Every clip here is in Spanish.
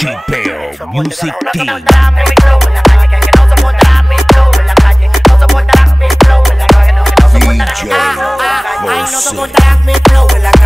Chipeo Music Team. DJ José.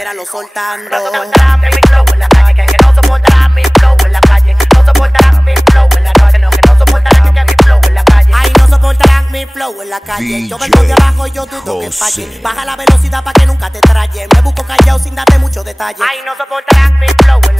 espéralo soltando. No soportarán mi flow en la calle, que no soportarán mi flow en la calle. No soportarán mi flow en la calle, no, que no soportarán mi flow en la calle. Ay, no soportarán mi flow en la calle. yo vengo de abajo y yo dudo que falle. Baja la velocidad para que nunca te traye. Me busco callado sin darte mucho detalle. Ay, no soportarán mi flow en la calle.